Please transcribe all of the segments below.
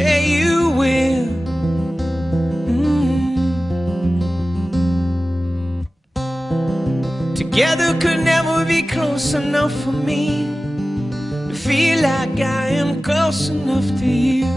Say you will. Mm. Together could never be close enough for me to feel like I am close enough to you.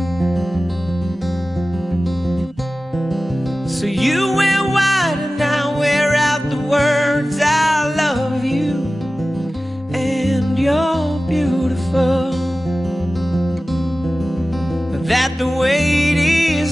So you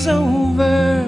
is over.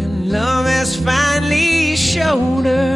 And love has finally showed her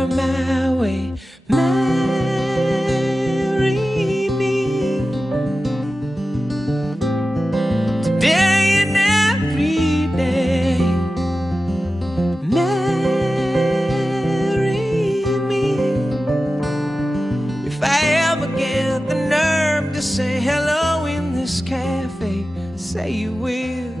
say you will.